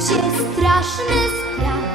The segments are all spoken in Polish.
straszny strach.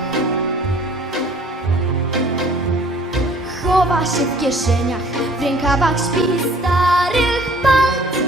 Chowa się w kieszeniach, w rękawach śpi starych palt.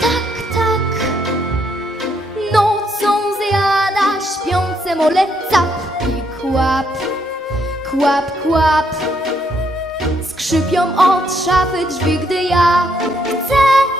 Tak, tak, nocą zjada śpiące mole cap i kłap, kłap, kłap. Skrzypią od szafy drzwi, gdy ja chcę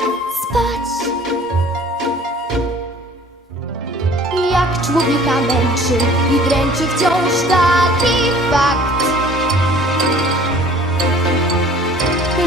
człowieka męczy i dręczy wciąż taki fakt,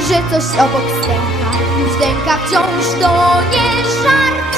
że coś obok stęka, brzdęka wciąż to nie żart.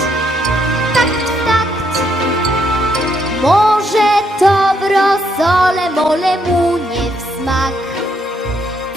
Takt w takt, może to w rosole mole mu nie w smak.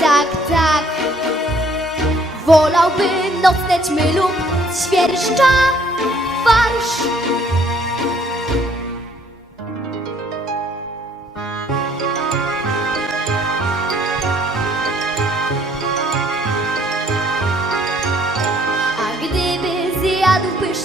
Tak, tak, wolałby nocne ćmy lub świerszcza farsz.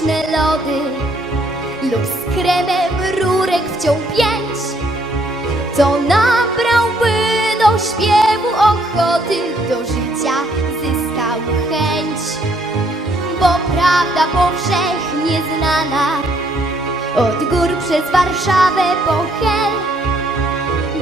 Lody lub z kremem rurek wciął pięć, to nabrałby do śpiewu ochoty, do życia zyskał chęć. Bo prawda powszechnie znana od gór przez Warszawę po Hel,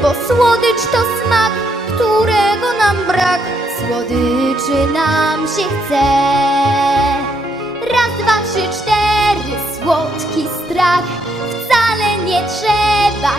bo słodycz to smak, którego nam brak, słodyczy nam się chce.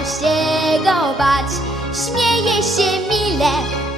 Się go bać. Śmieje się mile,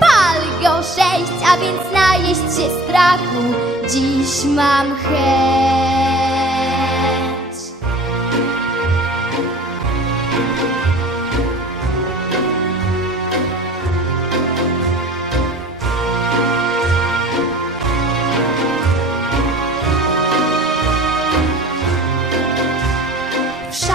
pal go sześć, a więc najeść się strachu, dziś mam chęć.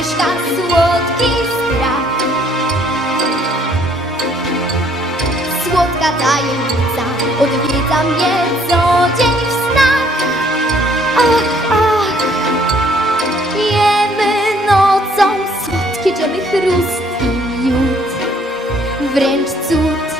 Mieszka słodki strach. Słodka tajemnica odwiedza mnie co dzień w snach. Ach, ach, jemy nocą słodkie dżemy, chrust i miód. Wręcz cud.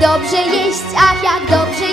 Dobrze jeść, ach jak dobrze